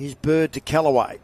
Here's Bird to Kellaway.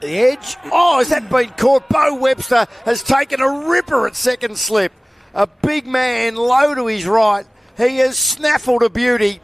The edge. Oh, has that been caught? Beau Webster has taken a ripper at second slip. A big man low to his right. He has snaffled a beauty.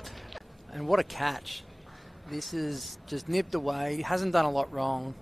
And what a catch. This is just nipped away. He hasn't done a lot wrong.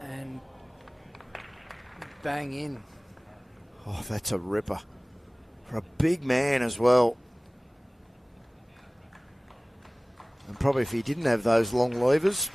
And bang in. Oh, that's a ripper. For a big man as well. And probably if he didn't have those long levers.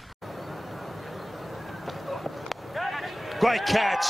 Great catch.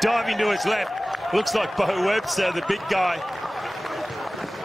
Diving to his left. Looks like Beau Webster, the big guy.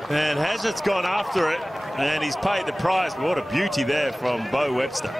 And Hazard's gone after it. And he's paid the price. What a beauty there from Beau Webster.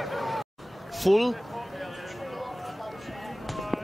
Full.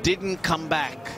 Didn't come back.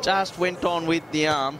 Just went on with the arm.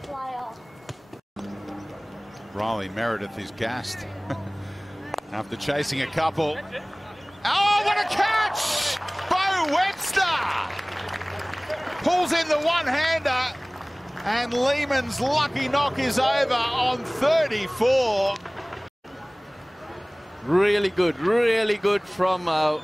Riley Meredith is gassed after chasing a couple. Oh, what a catch! Beau Webster pulls in the one-hander and Lehmann's lucky knock is over on 34. Really good, really good from uh,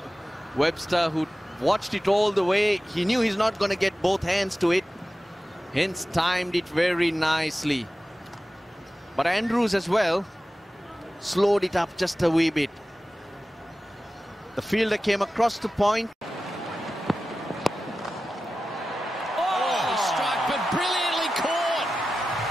Webster who watched it all the way. He knew he's not going to get both hands to it. Hence timed it very nicely. But Andrews as well slowed it up just a wee bit. The fielder came across the point. Oh, strike, but brilliantly caught.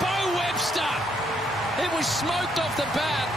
Beau Webster. It was smoked off the bat.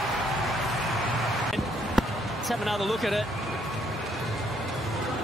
Let's have another look at it.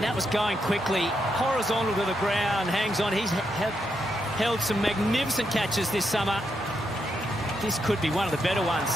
That was going quickly, horizontal to the ground, hangs on. He's held some magnificent catches this summer. This could be one of the better ones.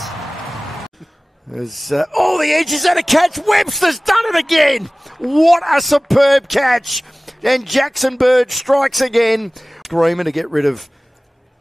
Uh, oh, the edge is at a catch. Webster's done it again. What a superb catch. And Jackson Bird strikes again. Greenman to get rid of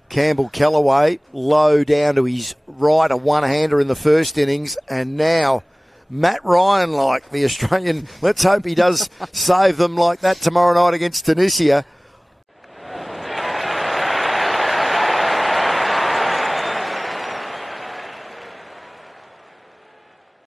Campbell Kellaway. Low down to his right, a one hander in the first innings. And now Matt Ryan, like the Australian. Let's hope he does save them like that tomorrow night against Tunisia.